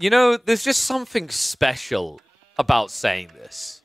You know, there's just something special about saying this.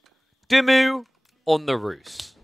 Dimmu on the Rus.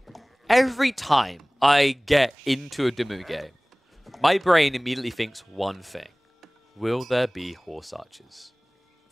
Every time I get into a Dimmu game, my brain immediately thinks one thing. Will there be horse archers?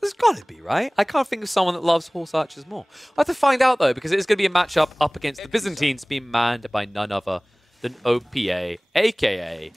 There's got to be, right? I can't think of someone that loves horse archers more. I have to find out, though, because it's going to be a matchup up against the Byzantines being manned by none other than OPA, a.k.a.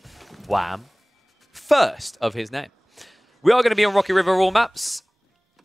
Wham, first of his name. We are going to be on Rocky River all maps,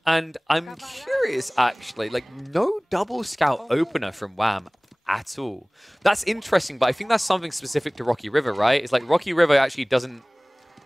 and I'm curious, actually, like, no double scout opener from Wham at all. That's interesting, but I think that's something specific to Rocky River, right? It's like Rocky River actually doesn't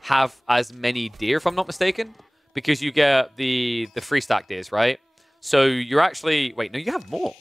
have as many deer, if I'm not mistaken because you get the the free stack deers, right? So you're actually wait, no, you have more,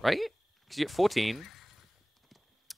right? Because you get 14,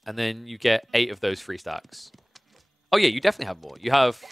and then you get eight of those free stacks. Oh yeah, you definitely have more. You have,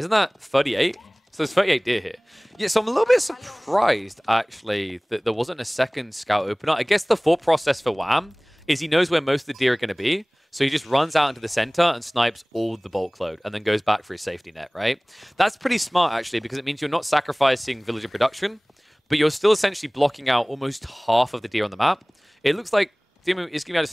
isn't that 38? So there's 38 deer here. Yeah, so I'm a little bit surprised actually that there wasn't a second scout opener. I guess the thought process for Wham is he knows where most of the deer are going to be. So he just runs out into the center and snipes all the bulk load and then goes back for his safety net, right? That's pretty smart, actually, because it means you're not sacrificing villager production, but you're still essentially blocking out almost half of the deer on the map. It looks like Dimmu is going to be able to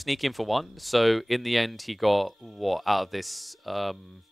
sneak in for one. So in the end, he got, what, out of this? Um,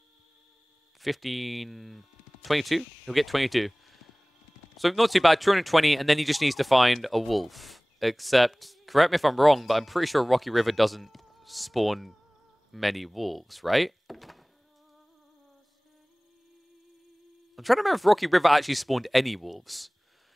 15, 22? He'll get 22. So not too bad, 220, and then he just needs to find a wolf. Except, correct me if I'm wrong, but I'm pretty sure Rocky River doesn't spawn many wolves, right? I'm trying to remember if Rocky River actually spawned any wolves.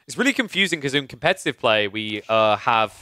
It's really confusing because in competitive play, we uh, have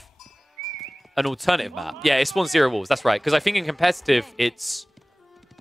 an alternative map. Yeah, it spawns zero wolves. That's right. Because I think in competitive, it's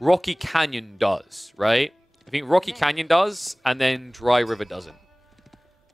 Rocky Canyon does, right? I think Rocky Canyon does, and then Dry River doesn't.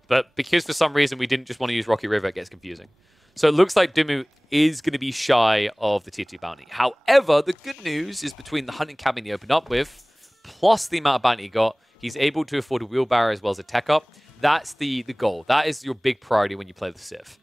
But because for some reason we didn't just want to use Rocky River, it gets confusing. So it looks like Dimmu is going to be shy of the tier 2 bounty. However, the good news is between the hunting cabin he opened up with, plus the amount of bounty he got, he's able to afford a wheelbarrow as well as a tech up. That's the, the goal. That is your big priority when you play the Civ.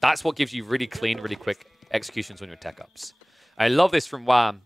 That's what gives you really clean, really quick executions on your tech ups. I love this from Wham.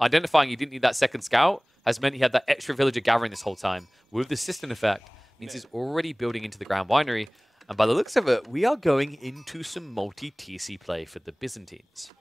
Identifying he didn't need that second scout has meant he had that extra villager gathering this whole time. With the Cistern effect, means he's already building into the Grand Winery, and by the looks of it, we are going into some multi-TC play for the Byzantines.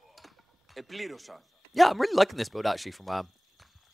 Yeah, I'm really liking this build actually from WAM.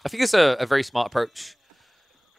I think it's a, a very smart approach.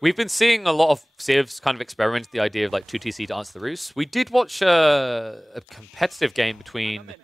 We've been seeing a lot of civs kind of experiment the idea of like 2TC to answer the Rus. We did watch uh, a competitive game between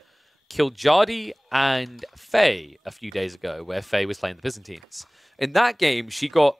Killjadi and Faye a few days ago where Faye was playing the Byzantines. In that game, she got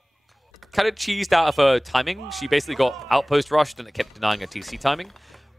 kind of cheesed out of her timing. She basically got outpost rushed and it kept denying her TC timing.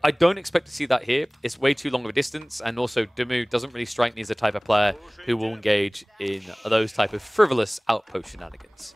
I don't expect to see that here. It's way too long of a distance, and also Dimmu doesn't really strike me as the type of player who will engage in those type of frivolous outpost shenanigans.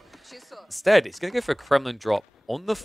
Instead, he's going to go for a Kremlin drop on the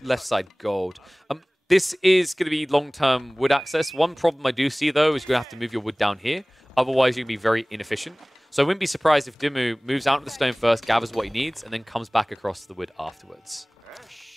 left side gold. Um, this is going to be long-term wood access. One problem I do see, though, is you're going to have to move your wood down here. Otherwise, you're going to be very inefficient. So I wouldn't be surprised if Dimmu moves out of the stone first, gathers what he needs, and then comes back across the wood afterwards.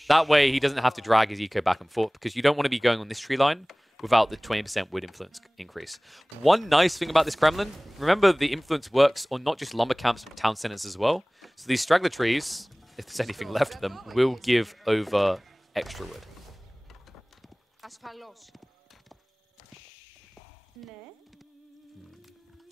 That way, he doesn't have to drag his eco back and forth, because you don't want to be going on this tree line without the 20% wood influence increase. One nice thing about this Kremlin, remember the influence works on not just lumber camps, but town centers as well. So these straggler trees, if there's anything left of them, will give over extra wood.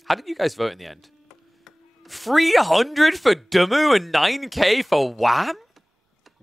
How did you guys vote in the end? 300 for Dimmu and 9k for Wham?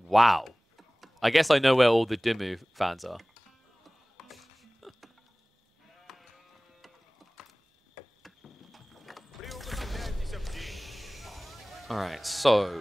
Wow. I guess I know where all the Dimmu fans are. Alright, so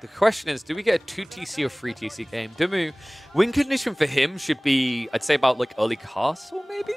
the question is, do we get a 2TC or 3TC game? Dimmu, win condition for him should be, I'd say about like early castle maybe?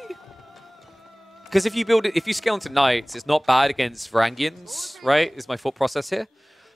Because if you build it, if you scale into knights, it's not bad against Varangians, right? Is my thought process here.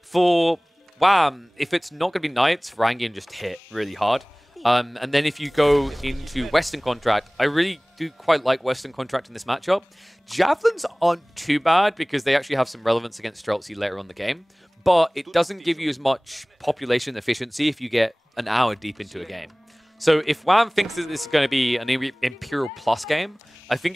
For Wham, if it's not going to be knights, Varangian just hit really hard. Um, and then if you go into Western Contract, I really do quite like Western Contract in this matchup. Javelins aren't too bad because they actually have some relevance against Streltsy later on the game. But it doesn't give you as much population efficiency if you get an hour deep into a game. So if Wham thinks that this is going to be an Imperial Plus game, I think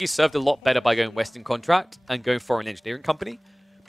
he's served a lot better by going Western Contract and going Foreign Engineering Company.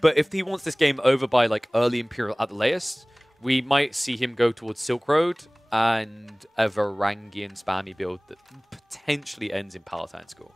But if he wants this game over by like early Imperial at the latest, we might see him go towards Silk Road and a Varangian spammy build that potentially ends in Palatine School.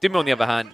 Dimmu, on the other hand,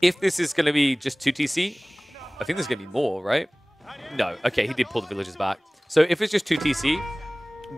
if this is going to be just 2TC, I think there's going to be more, right? No. Okay, he did pull the villagers back. So if it's just 2TC,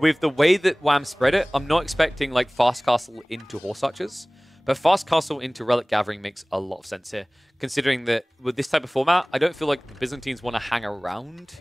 with the way that Wham spread it, I'm not expecting like Fast Castle into Horse Archers. But Fast Castle into Relic Gathering makes a lot of sense here, considering that with this type of format, I don't feel like the Byzantines want to hang around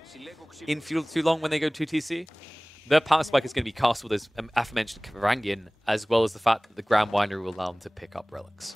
in field too long when they go 2TC. Their power spike is going to be cast with this um, aforementioned Varangian, as well as the fact that the Grand Winery will allow them to pick up relics.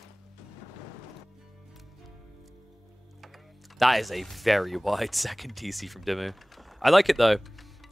That is a very wide second TC from Dimmu. I like it though.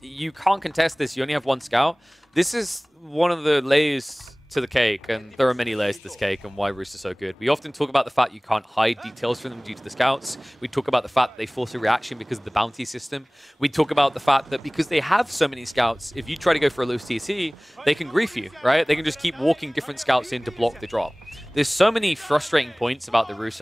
You can't contest this. You only have one scout. This is one of the layers to the cake, and there are many layers to this cake and why Rus is so good. We often talk about the fact you can't hide details from them due to the scouts. We talk about the fact they force a reaction because of the bounty system. We talk about the fact that because they have so many scouts, if you try to go for a low TC, they can grief you, right? They can just keep walking different scouts in to block the drop. There's so many frustrating points about the Rus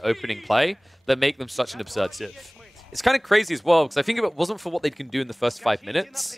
opening play that make them such an absurd civ. It's kind of crazy as well, because I think if it wasn't for what they can do in the first five minutes,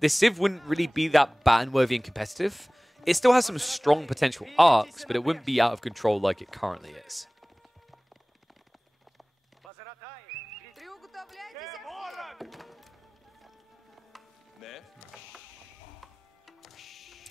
this civ wouldn't really be that ban-worthy and competitive. It still has some strong potential arcs, but it wouldn't be out of control like it currently is.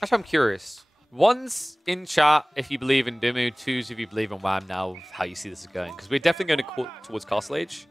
Actually, I'm curious. One's in chat if you believe in Dimmu, two's if you believe in Wham now, how you see this is going. Because we're definitely going to towards Castle Age.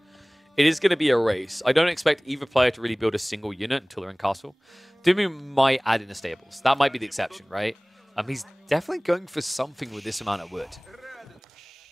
It is going to be a race. I don't expect either player to really build a single unit until they're in Castle. Dimmu might add in the stables. That might be the exception, right? Um, he's definitely going for something with this amount of wood.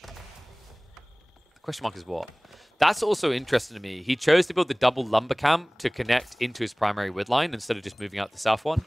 The question mark is what? That's also interesting to me. He chose to build the double lumber camp to connect into his primary wood line instead of just moving out the south one.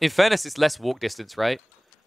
In fairness, it's less walk distance, right?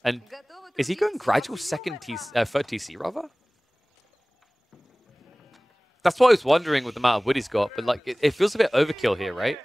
And is he going gradual second TC, uh, third TC, rather? That's what I was wondering with the amount of wood he's got, but like it, it feels a bit overkill here, right?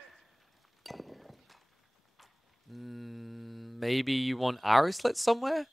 maybe you want Arrowslits somewhere?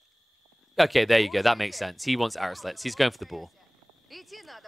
Okay, there you go. That makes sense. He wants Arrowslits. He's going for the ball.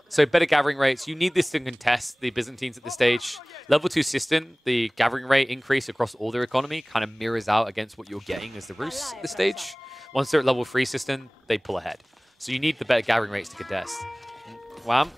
So better gathering rates. You need this to contest the Byzantines at this stage. Level 2 Cistern, the gathering rate increase across all their economy kind of mirrors out against what you're getting as the Rus at this stage. Once they're at level 3 Cistern, they pull ahead. So you need the better gathering rates to contest. Wham.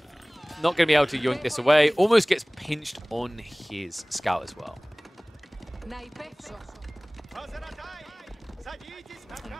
Not going to be able to yoink this away. Almost gets pinched on his scout as well.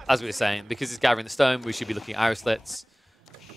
As we were saying, because he's gathering the stone, we should be looking at Arrowslits.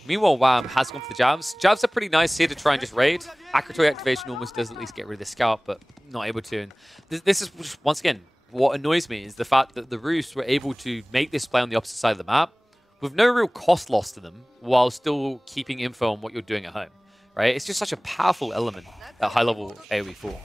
Meanwhile, Wham has gone for the jabs. Jabs are pretty nice here to try and just raid. Accuratory activation almost does at least get rid of the scout, but not able to. And this, this is, just, once again, what annoys me is the fact that the Rus were able to make this play on the opposite side of the map with no real cost loss to them while still keeping info on what you're doing at home, right? It's just such a powerful element at high-level AoE 4.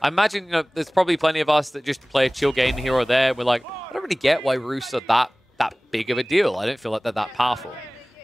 I imagine, you know, there's probably plenty of us that just play a chill game here or there. We're like, I don't really get why Roosts are that, that big of a deal. I don't feel like they're that powerful.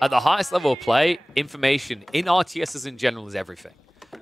At the highest level of play, information in RTSs in general is everything.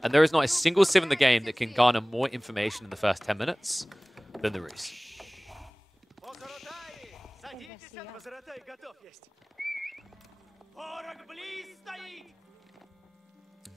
And there is not a single civ in the game that can garner more information in the first 10 minutes than the.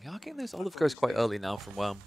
We are getting those olive grows quite early now from Worm.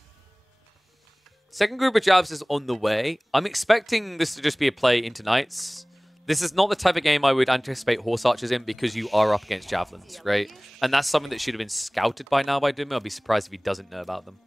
Second group of jabs is on the way. I'm expecting this to just be a play into Knights. This is not the type of game I would anticipate Horse Archers in because you are up against Javelins, right? And that's something that should have been scouted by now by Dimmu. I'll be surprised if he doesn't know about them.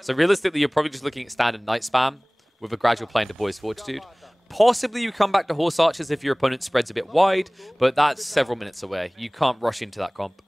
So realistically, you're probably just looking at standard Knight spam with a gradual play into Boyar's Fortitude. Possibly you come back to Horse Archers if your opponent spreads a bit wide, but that's several minutes away. You can't rush into that comp.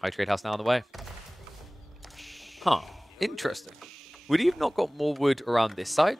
High Trade House now on the way. Huh. Interesting. Would he have not got more wood around this side?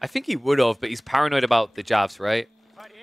I think he would have, but he's paranoid about the jabs, right?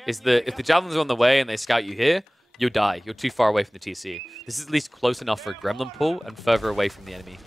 Is the If the javelins are on the way and they scout you here, you'll die. You're too far away from the TC. This is at least close enough for a Kremlin pull and further away from the enemy.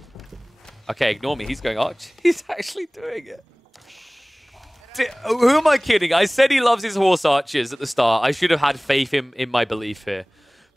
Okay, ignore me. He's going arch. He's actually doing it. Who am I kidding? I said he loves his horse archers at the start. I should have had faith in, in my belief here.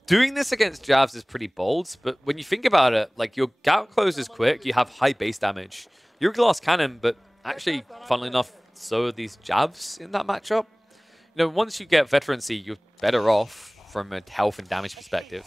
Doing this against Javs is pretty bold, but when you think about it, like your gap close is quick, you have high base damage. You're a glass cannon, but actually, funnily enough, so are these Javs in that matchup. You know, once you get veterancy, you're better off from a health and damage perspective.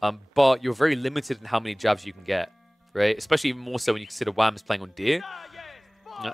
Um, but you're very limited in how many jabs you can get, right? Especially even more so when you consider Wham is playing on Deer.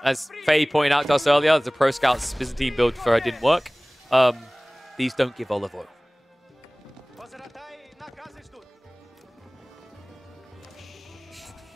As Faye pointed out to us earlier, the Pro Scouts Byzantine build for her didn't work. Um, these don't give olive oil.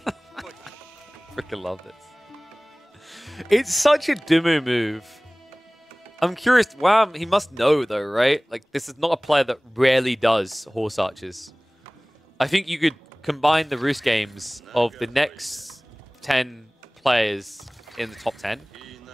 Freaking love this. It's such a Dimmu move. I'm curious. Wow, he must know though, right? Like this is not a player that rarely does horse archers. I think you could combine the Rus games of the next 10 players in the top 10,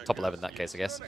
top 11 in that case, I guess.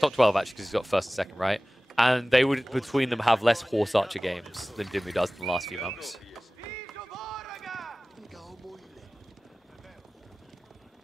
Top 12 actually, because he's got first and second, right? And they would between them have less horse archer games than Dimmu does in the last few months.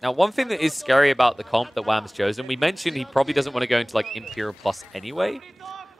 Now, one thing that is scary about the comp that Wham's chosen, we mentioned he probably doesn't want to go into like Imperial Plus anyway,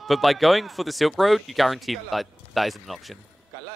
but by going for the Silk Road, you guarantee that that isn't an option.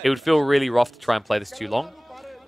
It would feel really rough to try and play this too long.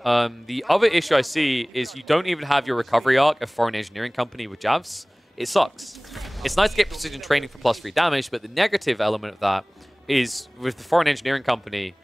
Um, the other issue I see is you don't even have your recovery arc of Foreign Engineering Company with Javs. It sucks. It's nice to get precision training for plus three damage, but the negative element of that is with the Foreign Engineering Company,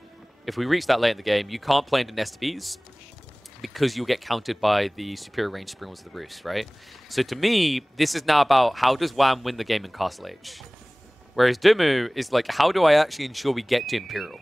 if we reach that late in the game, you can't play into Nest Bees because you'll get countered by the superior range Springalds of the Rus, right? So to me, this is now about how does Wham win the game in Castle Age? Whereas Dimmu is like, how do I actually ensure we get to Imperial?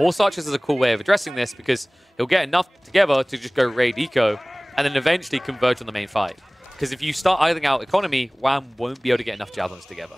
Horse Archers is a cool way of addressing this because he'll get enough together to just go raid eco and then eventually converge on the main fight. Because if you start idling out economy, Wham won't be able to get enough javelins together.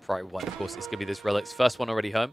Priority one, of course, is going to be this Relic's first one already home.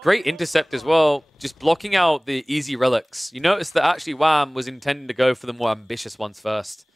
Great intercept as well, just blocking out the easy relics. You notice that actually Wham was intending to go for the more ambitious ones first.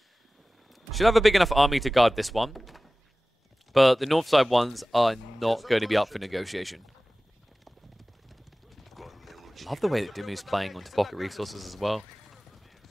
Should have a big enough army to guard this one. But the north side ones are not going to be up for negotiation. Love the way that Dimmu's playing onto pocket resources as well.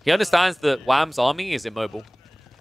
He understands that Wham's army is immobile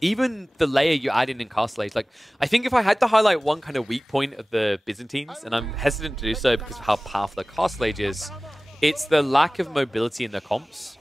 even the layer you add in in Castle Age, like, I think if I had to highlight one kind of weak point of the Byzantines, and I'm hesitant to do so because of how powerful the Castle Age is, it's the lack of mobility in the comps.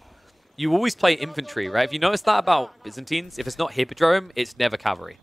You always play infantry, right? If you notice that about Byzantines, if it's not Hippodrome, it's never cavalry.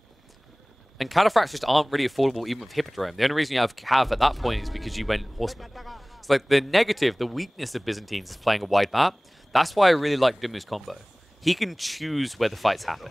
And cataphracts just aren't really affordable even with Hippodrome. The only reason you have cav at that point is because you went horseman. It's like the negative, the weakness of Byzantines is playing a wide map. That's why I really like Dimmu's combo. He can choose where the fights happen.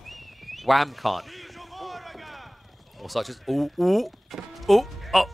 Wham can't. Or such as... Ooh, ooh, ooh, oh.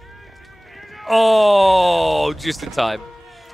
Oh, just in time.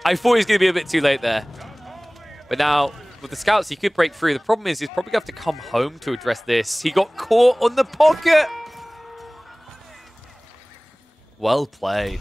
I thought he was going to be a bit too late there. But now, with the scouts, he could break through. The problem is he's probably going to have to come home to address this. He got caught on the pocket. Well played.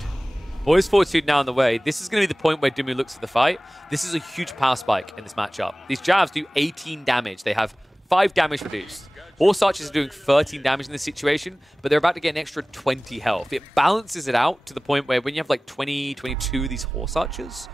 Boyars Fortitude now on the way. This is going to be the point where Dimmu looks at the fight. This is a huge power spike in this matchup. These jabs do 18 damage. They have 5 damage reduced. Horse Archers are doing 13 damage in this situation, but they're about to get an extra 20 health. It balances it out to the point where when you have like 20, 22 these Horse Archers,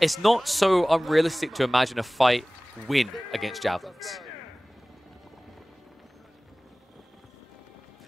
it's not so unrealistic to imagine a fight win against Javelins.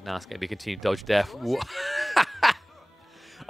Now going to be continued dodge death.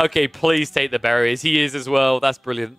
okay, please take the berries. He is as well. That's brilliant.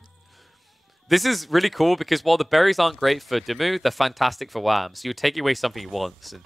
This is really cool because while the berries aren't great for Dimmu, they're fantastic for Wham. So you're taking away something he wants. And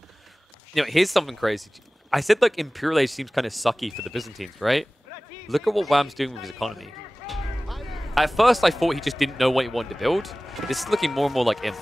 you know, here's something crazy. I said like Imperial Age seems kind of sucky for the Byzantines, right? Look at what Wham's doing with his economy. At first, I thought he just didn't know what he wanted to build. This is looking more and more like Imp.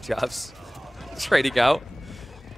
Jabs. Trading out.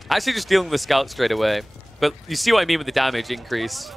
Actually just dealing with the scout straight away. But you see what I mean with the damage increase.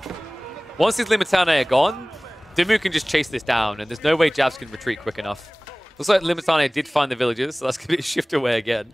Once these Limitanei are gone, Dimmu can just chase this down, and there's no way Jabs can retreat quick enough. Looks like Limitanei did find the villagers, so that's going to be a shift away again.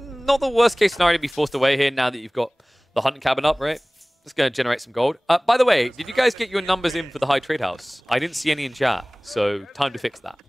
Not the worst case scenario to be forced away here now that you've got the hunting cabin up, right? It's going to generate some gold. Uh, by the way, did you guys get your numbers in for the high trade house? I didn't see any in chat, so time to fix that.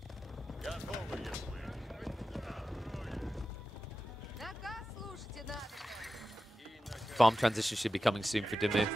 Farm transition should be coming soon for Dimmu.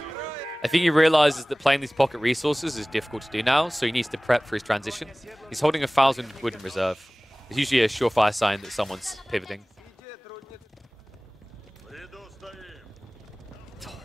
I think he realizes that playing these pocket resources is difficult to do now, so he needs to prep for his transition. He's holding a thousand wood in reserve. It's usually a surefire sign that someone's pivoting.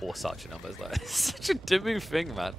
Horse archer numbers, though. It's such a Dimmu thing, man.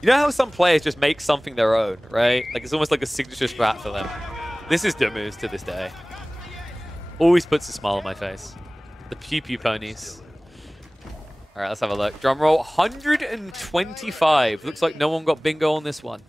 You know how some players just make something their own, right? Like it's almost like a signature strat for them. This is Dimmu's to this day. Always puts a smile on my face. The pew pew ponies. All right, let's have a look. Drum roll, 125. Looks like no one got bingo on this one.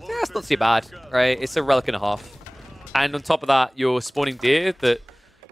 Yeah, it's not too bad, right? It's a relic and a half. And on top of that, you're spawning deer that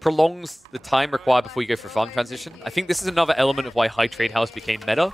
prolongs the time required before you go for farm transition. I think this is another element of why High Trade House became meta,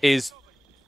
is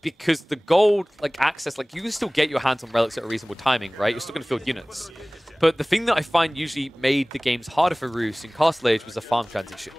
because the gold like access, like you can still get your hands on relics at a reasonable timing, right? You're still going to field units. But the thing that I find usually made the games harder for Rus in Castle Age was the farm transition.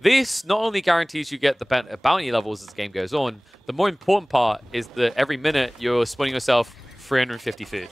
This not only guarantees you get the bounty levels as the game goes on, the more important part is that every minute you're spawning yourself 350 food.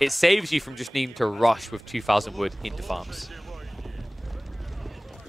It saves you from just needing to rush with 2,000 wood into farms.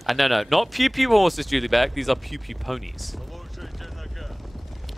And no, no, not Pew Pew horses, Julie Beck. These are Pew Pew ponies.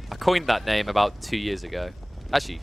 I coined that name about two years ago. Actually,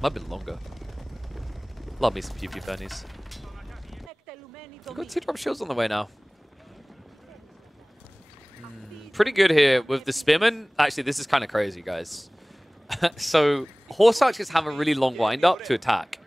might be longer. Love me some Pew Pew. I've got Teardrop shields on the way now hmm, pretty good here with the Spearman. Actually, this is kind of crazy, guys. so Horse Archers have a really long wind-up to attack.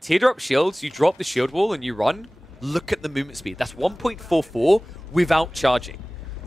Teardrop shields, you drop the shield wall and you run. Look at the movement speed. That's 1.44 without charging.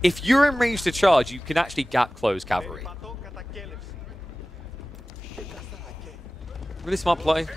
If you're in range to charge, you can actually gap close cavalry. Really smart play.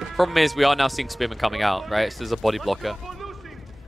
Problem is, we are now seeing Spearman coming out, right? So there's a body blocker.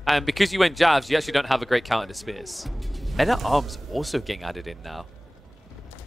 And because you went jabs, you actually don't have a great counter to spears. Men at Arms also getting added in now.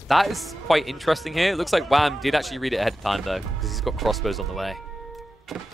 That is quite interesting here. It looks like Wham did actually read it ahead of time, though, because he's got crossbows on the way.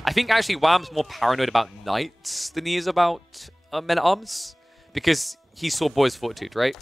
I think actually Wham's more paranoid about Knights than he is about uh, Men at Arms, because he saw Boyar's Fortitude, right?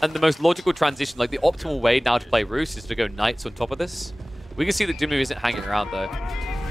And the most logical transition, like the optimal way now to play Rus is to go Knights on top of this. We can see that Dumu isn't hanging around, though.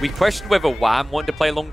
We questioned whether Wham wanted to play long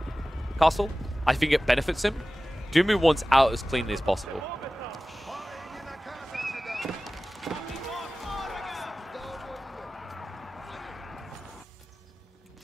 Castle. I think it benefits him. Dumu wants out as cleanly as possible.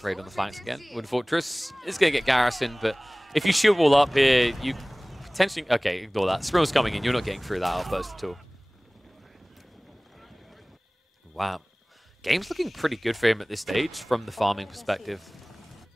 Raid on the flanks again. Wood Fortress is going to get garrisoned, but if you shield wall up here, you potentially... Okay, ignore that. Skrill's coming in. You're not getting through that outburst at all. Wow. Game's looking pretty good for him at this stage from the farming perspective.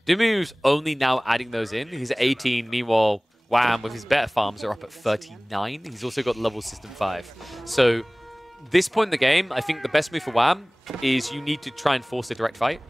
Dumu's only now adding those in. He's at 18. Meanwhile, Wham, with his better farms, are up at 39. He's also got level Cistern 5. So this point in the game, I think the best move for Wham is you need to try and force a direct fight.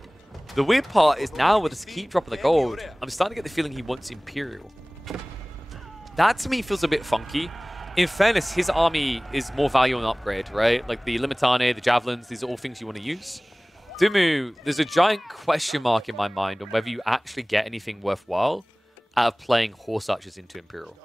The weird part is now with this keep dropping the gold, I'm starting to get the feeling he wants Imperial. That to me feels a bit funky. In fairness, his army is more value on upgrade, right? Like the Limitanei, the Javelins, these are all things you want to use. Dumu, there's a giant question mark in my mind on whether you actually get anything worthwhile out of playing Horse Archers into Imperial.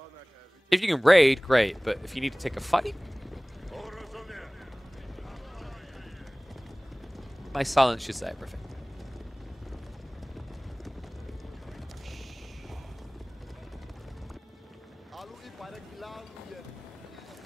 If you can raid, great, but if you need to take a fight... My silence should say everything.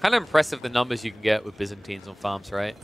Kind of impressive the numbers you can get with Byzantines on farms, right?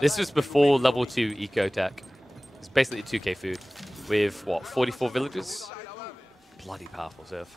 This was before level 2 eco tech. It's basically 2k food with, what, 44 villages? Bloody powerful Ziv.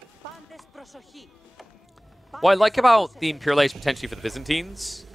What I like about the Imperial Age potentially for the Byzantines...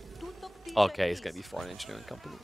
Okay, it's going to be foreign engineering company.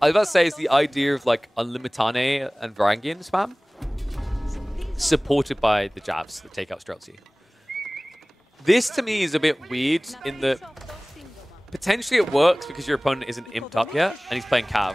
I was about to say is the idea of like Unlimitane and Varangian spam supported by the jabs that take out Streltsy. This, to me, is a bit weird in that potentially it works because your opponent isn't imped up yet and he's playing Cav.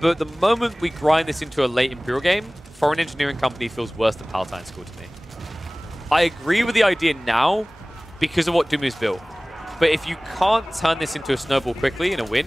But the moment we grind this into a late Imperial game, Foreign Engineering Company feels worse than Palatine School to me. I agree with the idea now because of what Dumu's built. But if you can't turn this into a snowball quickly in a win,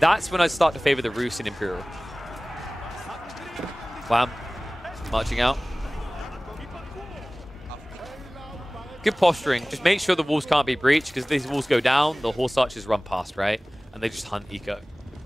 that's when I start to favor the Rus in Imperial. Wham. Marching out. Good posturing. Just make sure the walls can't be breached, because these walls go down, the horse archers run past, right? And they just hunt eco.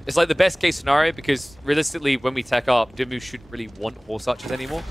It's like the best case scenario, because realistically, when we tech up, Dumu shouldn't really want horse archers anymore.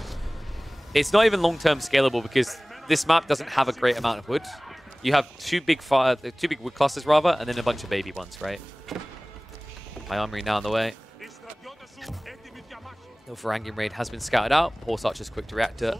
It's not even long-term scalable, because this map doesn't have a great amount of wood. You have two big fire, two big wood clusters, rather, and then a bunch of baby ones, right? My armory now on the way. The Varangian raid has been scouted out. Horse archers quick to react to.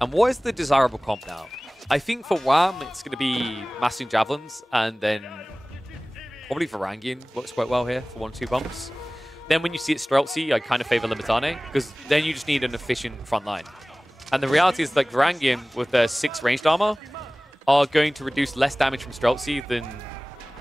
And what is the desirable comp now? I think for Wham, it's going to be Massing Javelins, and then probably Varangian works quite well here for one two bumps. Then when you see it Streltsy, I kind of favor Limitanei, because then you just need an efficient front line. And the reality is like Varangian, with their six ranged armor, are going to reduce less damage from Streltsy than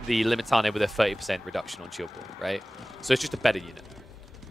the Limitanei with a 30% reduction on shield wall, right? So it's just a better unit.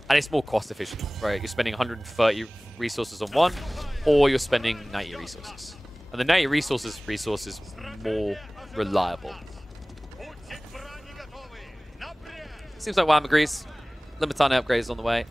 And it's more cost efficient, right? You're spending 130 resources on one, or you're spending 90 resources. And the 90 resources resource is more reliable. Seems like Wham agrees. Limitanei upgrades on the way.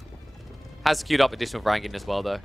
Has queued up additional ranking as well, though.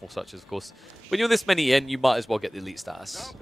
All such as, of course. When you're this many in, you might as well get the elite status.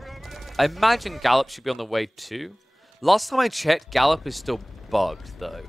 I imagine Gallop should be on the way too. Last time I checked, Gallop is still bugged, though.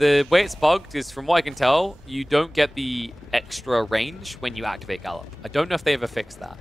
The way it's bugged is, from what I can tell, you don't get the extra range when you activate Gallop. I don't know if they ever fixed that.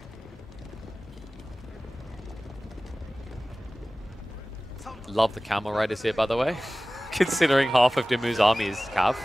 Love the Camel Riders here, by the way. Considering half of Dimmu's army is Cav.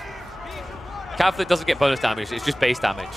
Cav that doesn't get bonus damage, it's just base damage.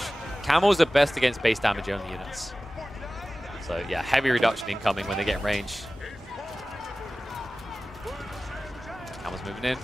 Camels are best against base damage only units. So yeah, heavy reduction incoming when they get in range. Camel's moving in.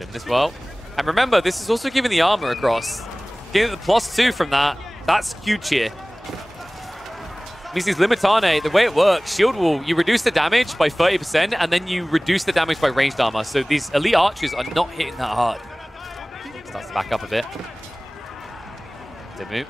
Spinning as well. And remember, this is also giving the armor across. Getting the plus two from that. That's huge here. Means Limitanei, the way it works, Shield Wall, you reduce the damage by 30%, and then you reduce the damage by ranged armor. So these elite archers are not hitting that hard. Starts to back up a bit. Dimmu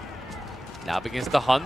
now begins to hunt.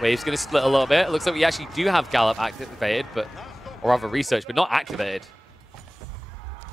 Wave's going to split a little bit. It looks like we actually do have Gallop activated, but or rather research, but not activated.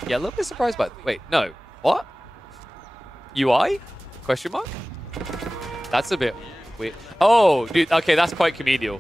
Yeah, a little bit surprised by. Wait, no. What? UI? Question mark? That's a bit weird. Oh, dude. Okay, that's quite comedial.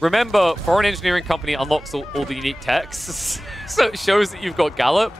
Remember, Foreign Engineering Company unlocks all, all the unique texts, so it shows that you've got Gallop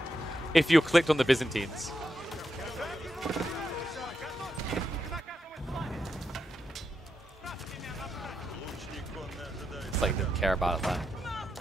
if you clicked on the Byzantines. It's like they don't care about it there.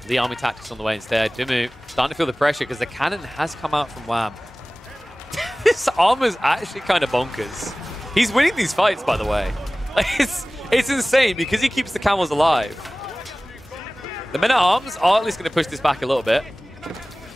The army tactics on the way instead. Dimmu starting to feel the pressure because the cannon has come out from Wham. this armor's actually kind of bonkers. He's winning these fights, by the way. It's, it's insane because he keeps the camels alive. The men-at-arms are at least going to push this back a little bit.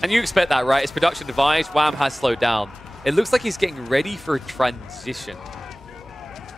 And you expect that, right? It's production device. Wham has slowed down. It looks like he's getting ready for a transition.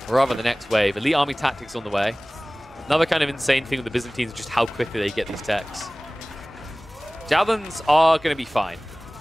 Or rather, the next wave. Elite army tactics on the way. Another kind of insane thing with the Byzantines is just how quickly they get these techs. Javelins are going to be fine.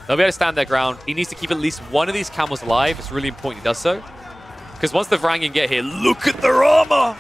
They'll be able to stand their ground. He needs to keep at least one of these camels alive. It's really important he does so. Because once the Varangian get here, look at their armor!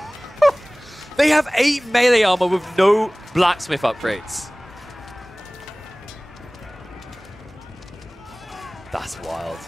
they have 8 melee armor with no blacksmith upgrades. That's wild.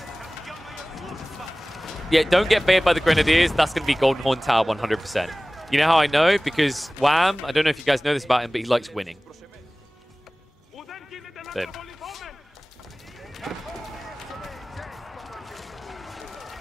Yeah, don't get baited by the Grenadiers. That's going to be Golden Horn Tower 100%. You know how I know? Because Wham, I don't know if you guys know this about him, but he likes winning.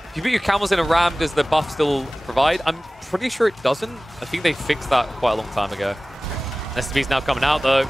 If you put your camels in a ram, does the buff still provide? I'm pretty sure it doesn't. I think they fixed that quite a long time ago. STB's now coming out, though.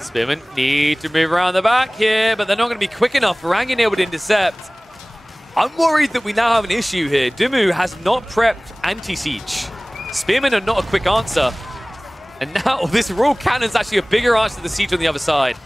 Spearmen need to move around the back here, but they're not going to be quick enough. Varangian would intercept. I'm worried that we now have an issue here. Dimmu has not prepped anti-siege. Spearmen are not a quick answer. And now this Royal Cannon's actually a bigger answer to the siege on the other side.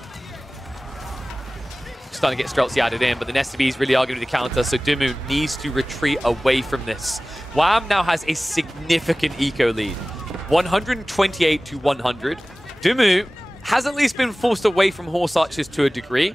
Starting to get Streltsy added in, but the STBs really are going to be the counter, so Dimmu needs to retreat away from this. Wham now has a significant eco lead. 128 to 100. Dimmu has at least been forced away from Horse Archers to a degree.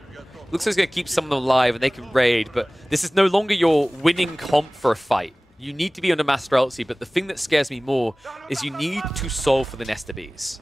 Looks like he's going to keep some of them alive and they can raid, but this is no longer your winning comp for a fight. You need to be under Master Elsie, but the thing that scares me more is you need to solve for the Nest of Bees.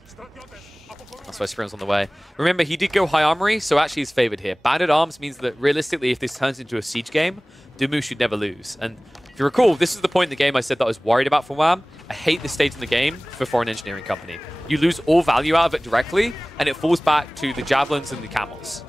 That's why Spring's on the way. Remember, he did go high armory, so actually he's favored here. Banded arms means that realistically, if this turns into a siege game, Dimmu should never lose. And if you recall, this is the point in the game I said that I was worried about for WAM. I hate this stage in the game for Foreign Engineering Company. You lose all value out of it directly, and it falls back to the Javelins and the Camels.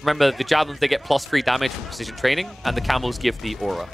Remember, the Javelins, they get plus three damage from precision training, and the Camels give the aura.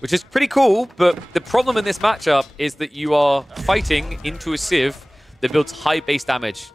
Which is pretty cool, but the problem in this matchup is that you are fighting into a Civ that builds high base damage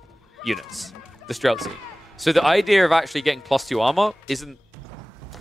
units, the Streltsy. So the idea of actually getting plus two armor isn't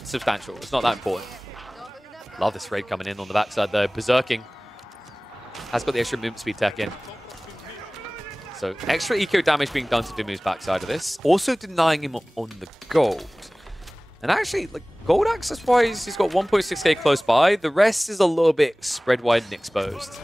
substantial. It's not that important. Love this raid coming in on the backside though. Berserking has got the extra movement speed tech in. So extra eco damage being done to Dimmu's backside of this. Also denying him on the gold. And actually, like gold access wise, he's got 1.6k close by. The rest is a little bit spread wide and exposed.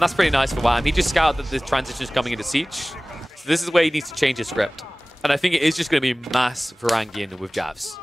And that's pretty nice for Wham. He just scouted that the transition is coming into Siege. So this is where he needs to change his script. And I think it is just going to be mass Varangian with Javs.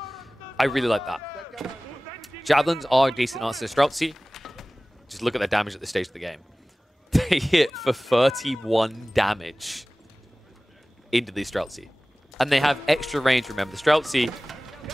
I really like that. Javelins are decent answer to Streltsy. Just look at the damage at this stage of the game. They hit for 31 damage into the Streltsy and they have extra range, remember. The Streltsy,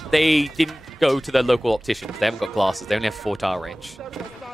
they didn't go to their local opticians. They haven't got glasses. They only have four tower range.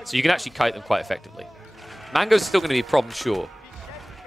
So you can actually kite them quite effectively. Mango's still going to be a problem, sure.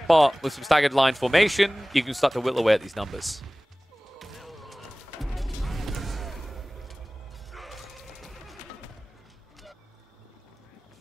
But with some staggered line formation, you can start to whittle away at these numbers.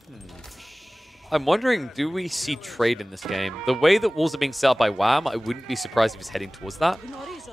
Hmm. I'm wondering, do we see trade in this game? The way that walls are being set up by Wham, I wouldn't be surprised if he's heading towards that.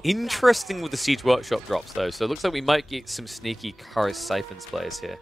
Interesting with the Siege Workshop drops, though. So it looks like we might get some sneaky Cheirosiphons players here.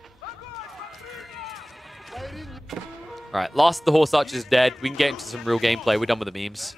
All right, last the Horse Archer is dead. We can get into some real gameplay. We're done with the memes.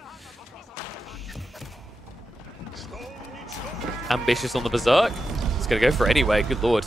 Ambitious on the Berserk. It's going to go for it anyway. Good lord.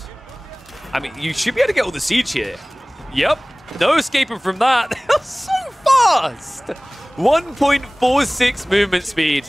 I mean, you should be able to get all the Siege here. Yep, no escaping from that. so fast. 1.46 movement speed.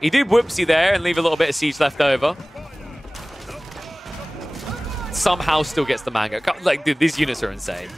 He did whoopsie there and leave a little bit of siege left over. Somehow still gets the mango. Like, dude, these units are insane.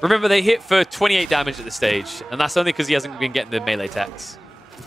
Remember, they hit for 28 damage at the stage, and that's only because he hasn't been getting the melee attacks.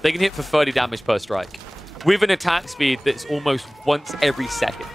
They can hit for 30 damage per strike, with an attack speed that's almost once every second.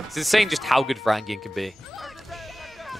It's insane just how good Varangian can be.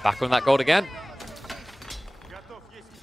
Back on that gold again.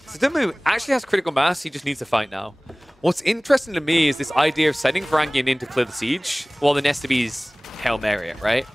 Sudumu actually has critical mass, he just needs to fight now. What's interesting to me is this idea of sending Varangian in to clear the siege while the Nest of Bees Hail Mary it, right?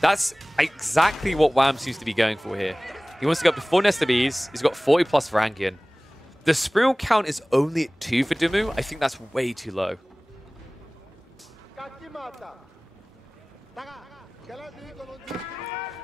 That's exactly what Wham seems to be going for here. He wants to go up to 4 Nest of Bees, he's got 40 plus Varangian. The Spreel count is only at 2 for Dumu. I think that's way too low.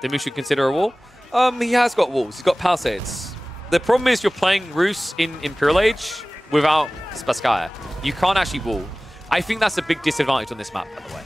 Dumu should consider a wall. Um, he has got walls. He's got palisades. The problem is you're playing Rus in Imperial Age without Spasskaya. You can't actually wall. I think that's a big disadvantage on this map, by the way.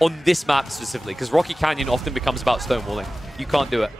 On this map specifically, because Rocky Canyon often becomes about stonewalling. You can't do it.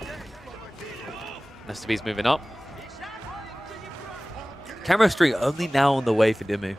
Bees moving up. Camera Chemistry only now on the way for Dimmu.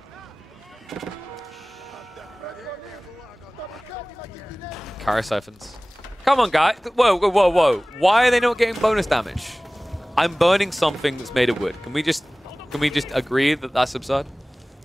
Kharis Siphons. Come on, guy. Whoa, whoa, whoa, whoa. Why are they not getting bonus damage? I'm burning something that's made of wood. Can we just can we just agree that that's absurd?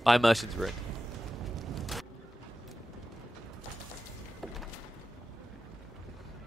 My immersion's rigged.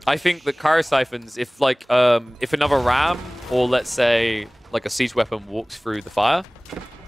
I think that Cheirosiphons, if like um, if another ram or let's say like a siege weapon walks through the fire,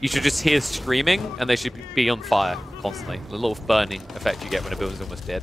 you should just hear screaming and they should be on fire constantly. The little burning effect you get when a building's almost dead.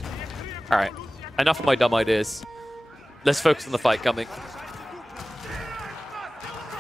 All right, enough of my dumb ideas. Let's focus on the fight coming.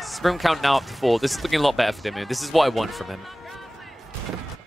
Sprint count now up to four. This is looking a lot better for Dimmu. This is what I want from him.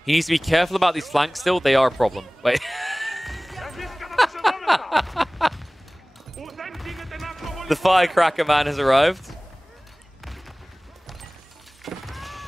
He needs to be careful about these flanks still. They are a problem. Wait. the firecracker man has arrived.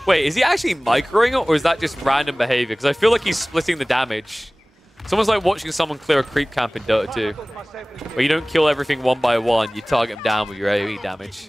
Wait, is he actually microing it, or is that just random behavior? Because I feel like he's splitting the damage. It's almost like watching someone clear a creep camp in Dota 2. Where you don't kill everything one by one, you target them down with your AoE damage.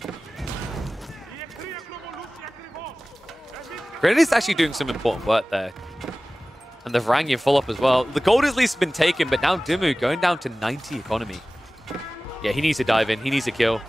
is actually doing some important work there. And the Varangian full up as well. The gold has at least been taken, but now Dimmu going down to 90 economy. Yeah, he needs to dive in. He needs to kill.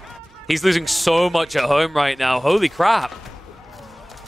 He's losing so much at home right now. Holy crap.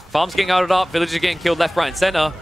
Farm's getting out up. Villagers getting killed left, right, and center.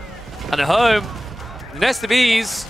And at home, Nest of Bees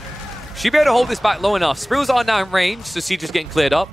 should be able to hold this back low enough. Spreels are now in range, so Siege is getting cleared up.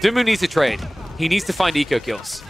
Dimu needs to trade. He needs to find eco kills.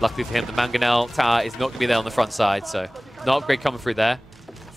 Luckily for him, the Mangonel Tower is not going to be there on the front side, so no upgrade coming through there.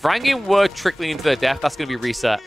Varangian were trickling into their death. That's going to be reset.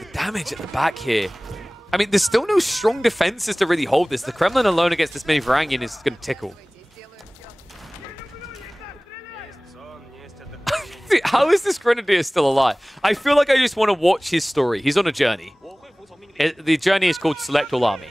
The damage at the back here. I mean, there's still no strong defenses to really hold this. The Kremlin alone against this many Varangian is going to tickle. How is this Grenadier still alive? I feel like I just want to watch his story. He's on a journey. The journey is called Select All Army.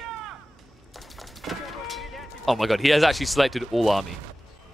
Oh my god, he has actually selected all army.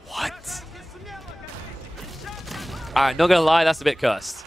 What? Alright, not gonna lie, that's a bit cursed.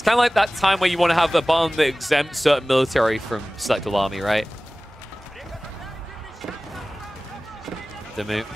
It's kind of like that time where you want to have a button that exempts certain military from Selectable Army, right? Demu.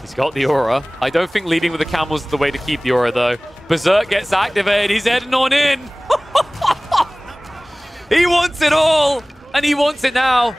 He's got the aura. I don't think leading with the camels is the way to keep the aura, though. Berserk gets activated. He's heading on in. he wants it all, and he wants it now.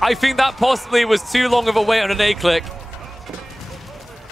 I think that possibly was too long of a wait on an A-click.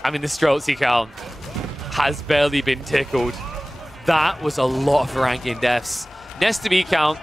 I mean, the Streltsy count has barely been tickled. That was a lot of ranking deaths. Nest of Bees count,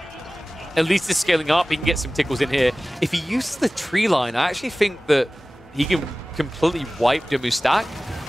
at least is scaling up. He can get some tickles in here. If he uses the tree line, I actually think that he can completely wipe Dimmu's stack.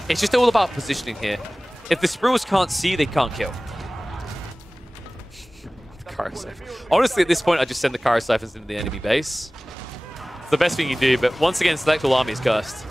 It's just all about positioning here. If the Spruils can't see, they can't kill. Honestly, at this point, I just send the Cheirosiphons into the enemy base. It's the best thing you do, but once again, Selectable Army is cursed.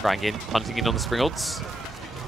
Rangin hunting in on the Springalds.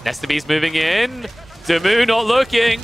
Nesta B's moving in. Dimmu not looking.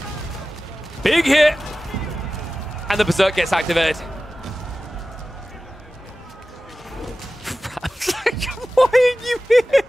Big hit. And the Berserk gets activated. Why are you here?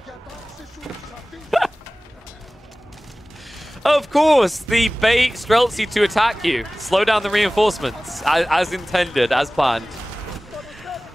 of course, the bait Streltsy to attack you. Slow down the reinforcements, as, as intended, as planned.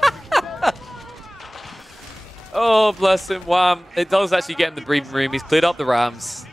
oh, bless him. Wham. It does actually get in the breathing room. He's cleared up the Rams.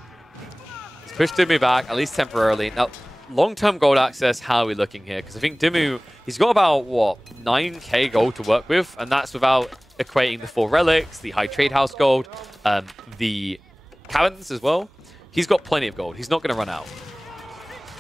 He's pushed Dimmu back, at least temporarily. Now, long-term gold access, how are we looking here? Because I think Dimmu, he's got about, what, 9k gold to work with, and that's without equating the four relics, the high trade house gold, um, the cabins as well. He's got plenty of gold. He's not going to run out.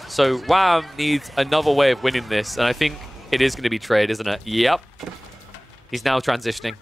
So WAM needs another way of winning this, and I think it is going to be trade, isn't it? Yep. He's now transitioning.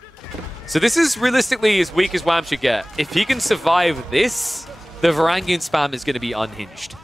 So this is realistically as weak as WAM should get. If he can survive this, the Varangian spam is going to be unhinged.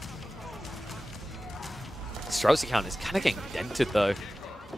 Streltsy account is kind of getting dented, though.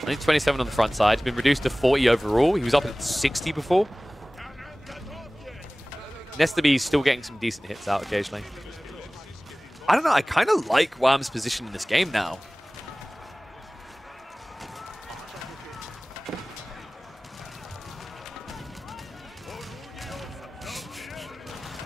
Only 27 on the front side. He's been reduced to 40 overall. He was up at 60 before. Nest of Bees still getting some decent hits out occasionally. I don't know. I kind of like Wham's position in this game now.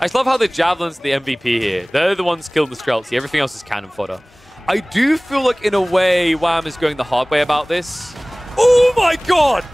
I just love how the Javelin's the MVP here. They're the ones killing the Streltsy. Everything else is cannon fodder. I do feel like, in a way, Wham is going the hard way about this. Oh my god!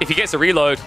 If he gets a reload,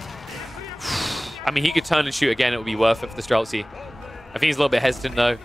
I mean, he could turn and shoot again. It would be worth it for the Streltsy. I think he's a little bit hesitant, though.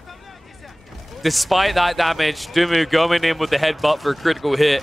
Despite that damage, Dimmu going in with the headbutt for a critical hit.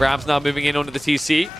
Rams now moving in onto the TC.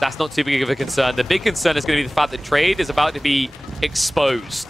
That's not too big of a concern. The big concern is going to be the fact that trade is about to be exposed.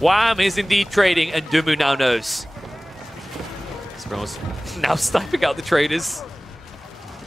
Wham is indeed trading, and Dimmu now knows. Now sniping out the traders.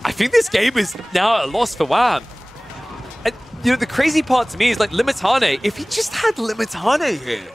I think this game is now a loss for Wham. And, you know, the crazy part to me is like Limitanei. If he just had Limitanei here,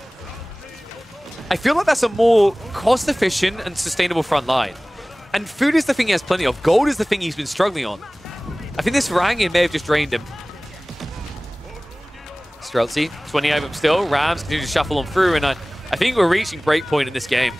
I feel like that's a more cost-efficient and sustainable front line. And food is the thing he has plenty of. Gold is the thing he's been struggling on. I think this Varangian may have just drained him. Streltsy, 20 of them still. Rams continue to shuffle on through, and I, I think we're reaching breakpoint in this game.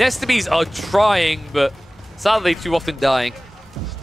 Nest of Bees are trying, but sadly too often dying.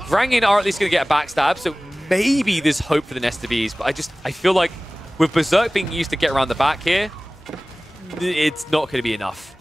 Varangian are at least going to get a backstab, so maybe there's hope for the Nest of Bees, but I just, I feel like with Berserk being used to get around the back here, it's not going to be enough.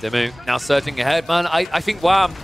Dimmu now surging ahead. Man, I, I think Wham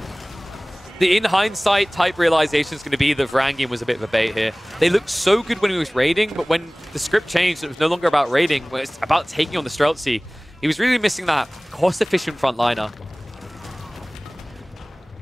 the in hindsight type realization is going to be that Varangian was a bit of a bait here. They looked so good when he was raiding, but when the script changed, it was no longer about raiding, when it's about taking on the Streltsy. He was really missing that cost-efficient frontliner.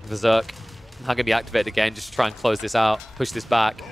Berserk. Not going to be activated again, just to try and close this out, push this back.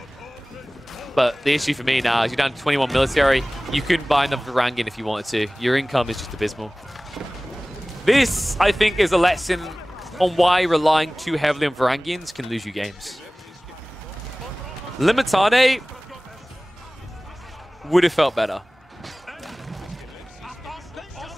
But the issue for me now is you're down to 21 military. You couldn't buy another Varangian if you wanted to. Your income is just abysmal. This, I think, is a lesson on why relying too heavily on Varangians can lose you games. Limitanei would have felt better.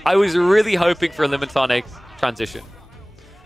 I was really hoping for a Limitanei transition.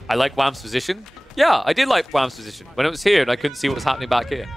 I like Wham's position. Yeah, I did like Wham's position. When it was here and I couldn't see what was happening back here.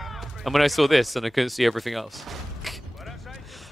And when I saw this and I couldn't see everything else.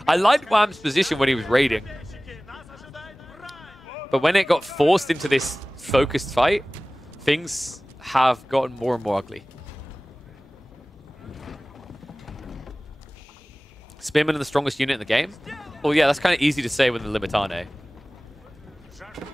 I liked Wham's position when he was raiding. But when it got forced into this focused fight, things have gotten more and more ugly. Spearman are the strongest unit in the game? Well, yeah, that's kind of easy to say with the Limitanei.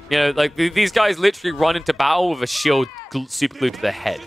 You know, like, these guys literally run into battle with a shield gl super glued to their head.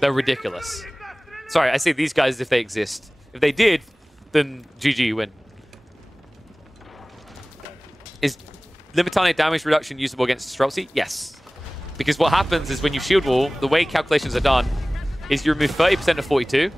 They're ridiculous. Sorry, I say these guys if they exist. If they did, then GG win. Limitanei damage reduction usable against Streltsy? Yes. Because what happens is when you shield wall, the way calculations are done is you remove 30% of 42.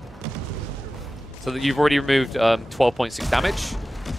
So that you've already removed 12.6 um, damage.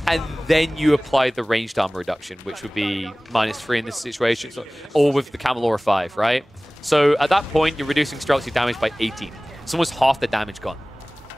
And then you apply the ranged armor reduction, which would be minus 3 in this situation. So, or with the Camelora 5, right? So at that point, you're reducing Streltsy damage by 18. It's almost half the damage gone.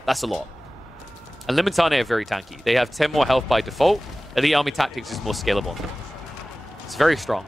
That's a lot. And Limitanei are very tanky. They have 10 more health by default. Elite Army Tactics is more scalable. It's very strong.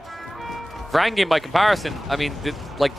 Varangian, by comparison, I mean, like,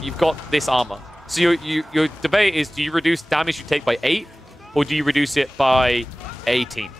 you've got this armor. So your, your, your debate is, do you reduce damage you take by 8, or do you reduce it by 18?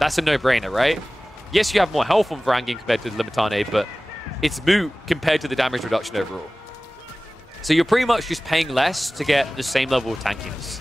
That's a no-brainer, right? Yes, you have more health on Varangian compared to Limitanei, but it's moot compared to the damage reduction overall. So you're pretty much just paying less to get the same level of tankiness.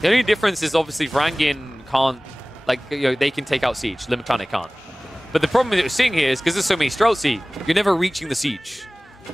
The only difference is obviously Varangian can't, like, you know, they can take out Siege. Limitanei can't. But the problem that we're seeing here is because there's so many Streltsy, you're never reaching the Siege.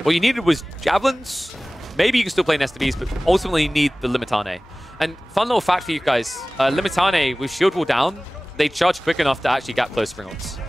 What you needed was Javelins. Maybe you can still play Bees, but ultimately you need the Limitanei. And fun little fact for you guys, uh, Limitanei with Shield Wall down, they charge quick enough to actually gap close Spring Springalds.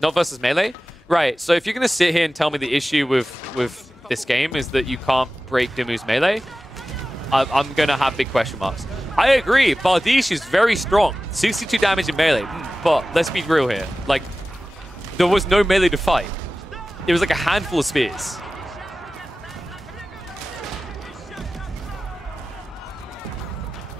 Not versus melee? Right, so if you're going to sit here and tell me the issue with, with this game is that you can't break Dimmu's melee, I'm going to have big question marks. I agree, Bardiche is very strong. 62 damage in melee, hmm, but let's be real here. Like, there was no melee to fight. It was like a handful of spears.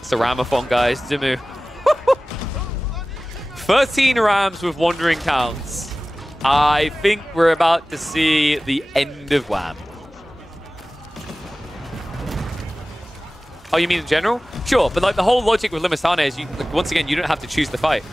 It's a guys. Dimmu. 13 Rams with Wandering Towns. I think we're about to see the end of WAM. Oh, you mean in general? Sure, but like the whole logic with Limitanei is, you, like, once again, you don't have to choose the fight.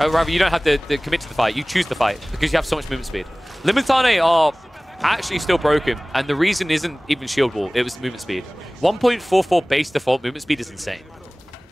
Or rather, you don't have to, to, commit to the fight. You choose the fight because you have so much movement speed. Limitanei are actually still broken, and the reason isn't even shield wall, it was movement speed. 1.44 base default movement speed is insane,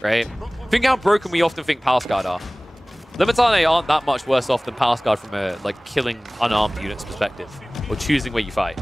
right? Think how broken we often think Palace Guard are. Limitanei aren't that much worse off than Palace Guard from a like killing unarmed units perspective, or choosing where you fight.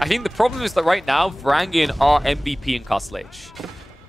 I think the problem is that right now, Varangian are MVP in Castle.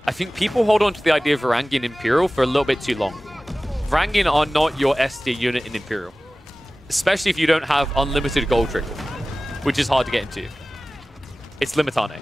I think people hold on to the idea of Varangian Imperial for a little bit too long. Varangian are not your S tier unit in Imperial. Especially if you don't have unlimited gold trickle, which is hard to get into. It's Limitanei.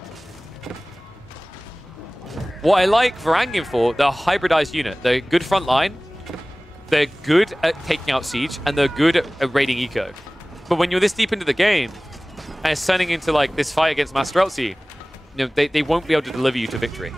What I like Varangian for, they're a hybridized unit. They're good front line, they're good at taking out Siege, and they're good at, raiding Eco. But when you're this deep into the game, and it's turning into like this fight against Master Elsie, you know, they, they won't be able to deliver you to victory.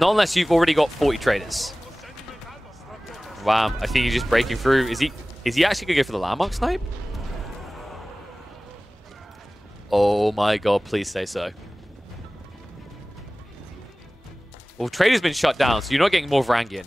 Not unless you've already got 40 traders. Wow, I think he's just breaking through. Is he is he actually going to go for the landmark snipe? Oh my god, please say so. Well, Trader's been shut down, so you're not getting more Varangian.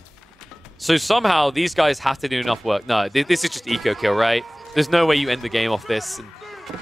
So somehow these guys have to do enough work. No, this is just eco kill, right? There's no way you end the game off this. And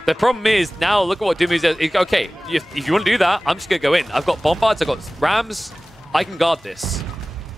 the problem is now look at what Dimmu says. Okay, if, if you want to do that, I'm just going to go in. I've got bombards, I've got rams. I can guard this.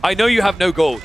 I know you have no gold.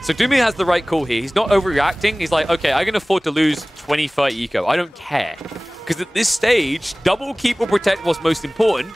So Dimmu has the right call here. He's not overreacting. He's like, okay, I can afford to lose 20, 30 eco. I don't care. Because at this stage, double keep or protect was most important.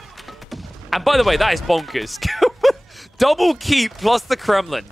And by the way, that is bonkers. Double keep plus the Kremlin.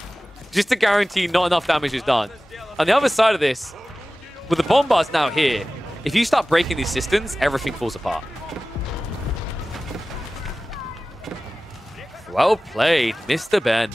Just to guarantee not enough damage is done. On the other side of this, with the bombards now here, if you start breaking these systems, everything falls apart. Well played, Mr. Ben.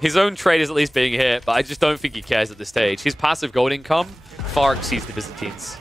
His own trade is at least being hit, but I just don't think he cares at this stage. His passive gold income far exceeds the Byzantines.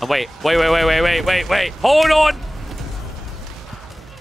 And wait, wait, wait, wait, wait, wait, wait, wait. Hold on!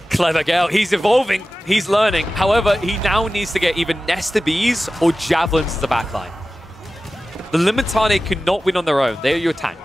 Clever girl. He's evolving. He's learning. However, he now needs to get either Nest of Bees or Javelins to the backline. The Limitanei cannot win on their own. They are your tank.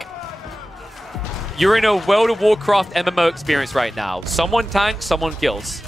You're in a World of Warcraft MMO experience right now. Someone tanks, someone kills.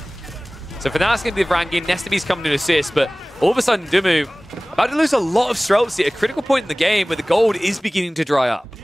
So for now, it's going to be the Varangian. Nest of Bees coming to assist, but All of a sudden, Dimmu about to lose a lot of Streltsy at a critical point in the game where the gold is beginning to dry up.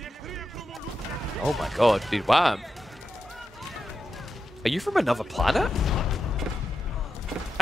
Oh my god, dude, Wham. Are you from another planet?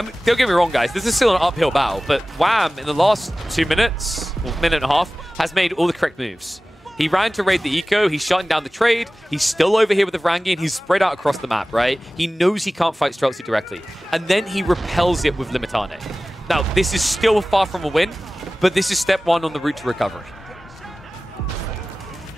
I mean, don't get me wrong, guys. This is still an uphill battle, but Wham, in the last two minutes, or minute and a half, has made all the correct moves. He ran to raid the eco. He's shutting down the trade. He's still over here with the Varangian. He's spread out across the map, right? He knows he can't fight Streltsy directly. And then he repels it with Limitanei. Now, this is still far from a win, but this is step one on the route to recovery.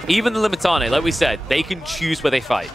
Even the Limitanei, like we said, they can choose where they fight.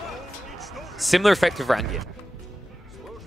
Similar effect to Varangian.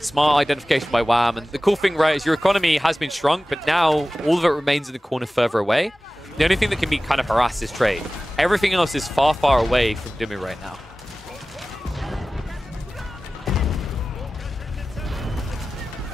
Smart identification by Wham. And the cool thing, right, is your economy has been shrunk, but now all of it remains in the corner further away. The only thing that can be kind of harassed is trade. Everything else is far, far away from Dimmu right now.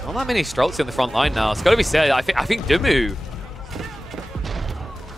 Not that many Streltsy on the front line now. It's got to be said. I think I think Dimmu,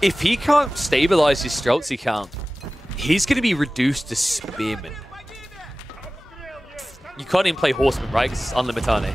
if he can't stabilize his Streltsy count, he's going to be reduced to Spearman. You can't even play Horseman, right? Because it's unlimited. I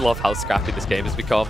love how scrappy this game has become.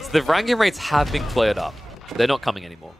So the ranking rates have been cleared up. They're not coming anymore.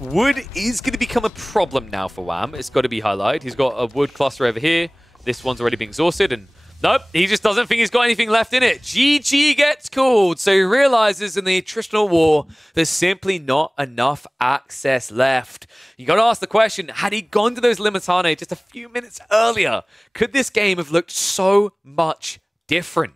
Wood is going to become a problem now for Wham. It's got to be highlighted. He's got a wood cluster over here. This one's already been exhausted. And nope, he just doesn't think he's got anything left in it. GG gets called. So he realizes in the attritional war, there's simply not enough access left. You got to ask the question, had he gone to those Limitanei just a few minutes earlier, could this game have looked so much different?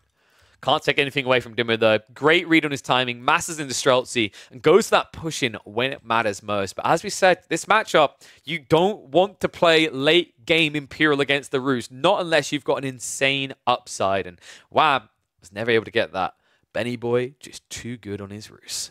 Can't take anything away from Dimmu, though. Great read on his timing, masses into Streltsy, and goes to that pushing when it matters most. But as we said, this matchup, you don't want to play late game Imperial against the Rus, not unless you've got an insane upside. And Wham was never able to get that. Benny Boy just too good on his Rus.